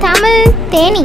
தமிழ் தேனி.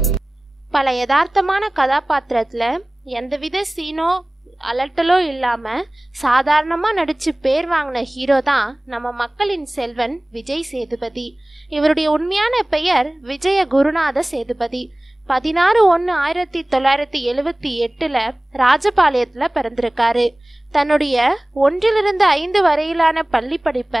பல யதார்த்தமான கதாபாத்திரத்துல எந்தவித சீனோ அலட்டலோ இல்லாம சாதாரணமா நடிச்சு பேர் வாங்கின ஹீரோ தான் நம்ம மக்களின் செல்வன் விஜய் சேதுபதி. இவருடைய உண்மையான பெயர் விஜய குருநாத சேதுபதி. பதினாறு ஒன்று ஆயிரத்தி தொள்ளாயிரத்தி எழுவத்தி எட்டுல ராஜபாளையத்துல பிறந்திருக்காரு. தன்னுடைய ஒன்றிலிருந்து ஐந்து வரையிலான பள்ளி படிப்பை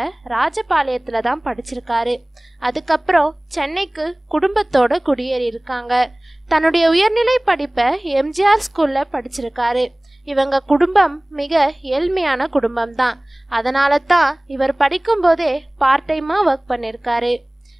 ராஜபாளையத்துல தான் படிச்சிருக்காரு. அதுக்கப்புறம் சென்னைக்கு குடும்பத்தோட குடியேறி இருக்காங்க. தன்னுடைய உயர்நிலை படிப்பை எம்ஜிஆர் ஸ்கூல்ல படிச்சிருக்காரு. இவங்க குடும்பம் மிக ஏழ்மையான குடும்பம் தான் அதனால தான் இவர் படிக்கும்போதே பார்ட் டைமா ஒர்க் பண்ணியிருக்காரு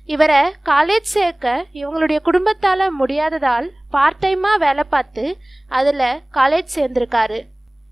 இவரை காலேஜ் சேர்க்க இவங்களுடைய குடும்பத்தால் முடியாததால் பார்ட் டைமாக வேலை பார்த்து அதில் காலேஜ் சேர்ந்திருக்காரு.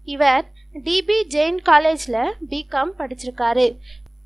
இவர் டிபி ஜெயின் காலேஜில் பிகாம் படிச்சிருக்காரு.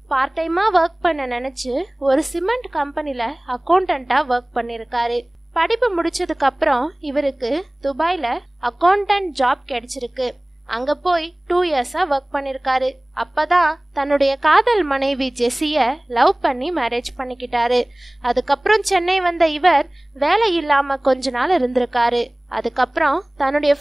பார்ட் டைமாக ஒர்க் பண்ண நினச்சி ஒரு சிமெண்ட் கம்பெனியில் அக்கௌண்டண்ட்டாக ஒர்க் பண்ணியிருக்காரு படிப்பு முடிச்சதுக்கப்புறம் இவருக்கு துபாயில் அக்கௌண்டன்ட் ஜாப் கிடைச்சிருக்கு. அங்க போய் டூ இயர்ஸா ஒர்க் பண்ணிருக்காரு. அப்பதான் தன்னுடைய காதல் மனைவி ஜெஸிய லவ் பண்ணி மேரேஜ் பண்ணிக்கிட்டாரு. அதுக்கப்புறம் சென்னை வந்த இவர் வேலை இல்லாம கொஞ்ச நாள் இருந்திருக்காரு. அதுக்கப்புறம் தன்னுடைய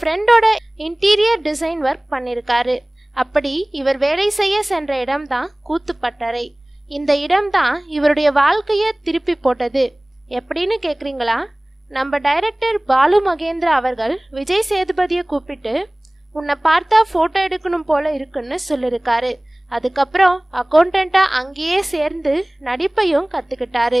ஃப்ரெண்டோட இன்டீரியர் டிசைன் ஒர்க் பண்ணிருக்காரு. அப்படி இவர் வேலை செய்ய சென்ற இடம்தான் கூத்துப்பட்டறை. இந்த இடம்தான் இவருடைய வாழ்க்கைய திருப்பி போட்டது. எப்படின்னு கேக்குறீங்களா? நம்ம டைரக்டர் பாலு மகேந்திரா அவர்கள் விஜய் சேதுபதியை கூப்பிட்டு உன்னை பார்த்தா போட்டோ எடுக்கணும் போல இருக்குன்னு சொல்லியிருக்காரு அதுக்கப்புறம் அக்கௌண்டண்டா அங்கேயே சேர்ந்து நடிப்பையும் கத்துக்கிட்டாரு.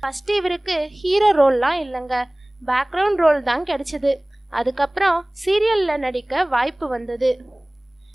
ஃபர்ஸ்ட் இவருக்கு ஹீரோ ரோல்லாம் இல்லைங்க. பேக்ரவுண்ட் ரோல் தான் கிடைச்சது. அதுக்கப்புறம் சீரியல்ல நடிக்க வாய்ப்பு வந்தது.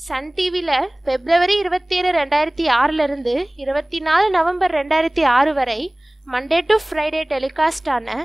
சன் டிவியில் பிப்ரவரி இருபத்தி ஏழு ரெண்டாயிரத்தி ஆறிலிருந்து இருபத்தி நாலு நவம்பர் ரெண்டாயிரத்தி ஆறு வரை மண்டே டு ஃப்ரைடே டெலிகாஸ்டான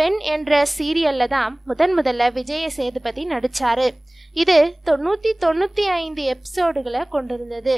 பெண் என்ற சீரியல்ல தான் முதன் முதல்ல விஜய சேதுபதி நடிச்சாரு. இது தொண்ணூத்தி தொண்ணூத்தி ஐந்து எபிசோடுகளை கொண்டிருந்தது.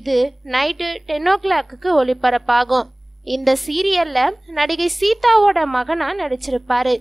இது நைட்டு டென் ஓ கிளாக்கு ஒளிபரப்பாகும். இந்த சீரியல்ல நடிகை சீதாவோட மகனா நடிச்சிருப்பாரு.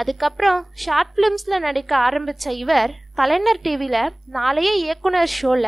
அதுக்கப்புறம் ஷார்ட் பிலிம்ஸ்ல நடிக்க ஆரம்பிச்ச இவர் கலைஞர் டிவில நாளைய இயக்குனர் ஷோல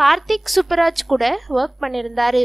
கார்த்திக் சுப்பராஜ் கூட ஒர்க் பண்ணியிருந்தாரு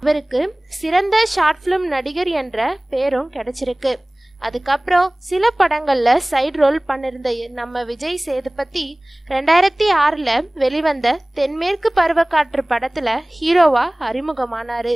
இவருக்கு சிறந்த ஷார்ட் ஃபிலிம் நடிகர் என்ற பேரும் கிடைச்சிருக்கு. அதுக்கப்புறம் சில படங்கள்ல சைடு ரோல் பண்ணிருந்த நம்ம விஜய் சேதுபதி ரெண்டாயிரத்தி ஆறில் வெளிவந்த தென்மேற்கு பருவக்காற்று படத்தில் ஹீரோவா அறிமுகமானாரு.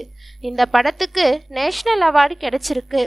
இந்த படத்துக்கு நேஷனல் அவார்டு கிடைச்சிருக்கு.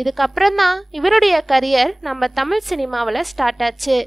இதுக்கப்புறம் தான் இவருடைய கரியர் நம்ம தமிழ் சினிமாவில் ஸ்டார்ட் ஆச்சு.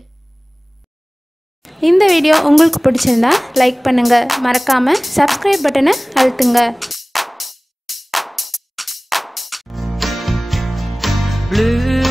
இந்த வீடியோ உங்களுக்கு பிடிச்சிருந்தா லைக் பண்ணுங்கள் மறக்காமல் சப்ஸ்கிரைப் பட்டனை அழுத்துங்க. Blue.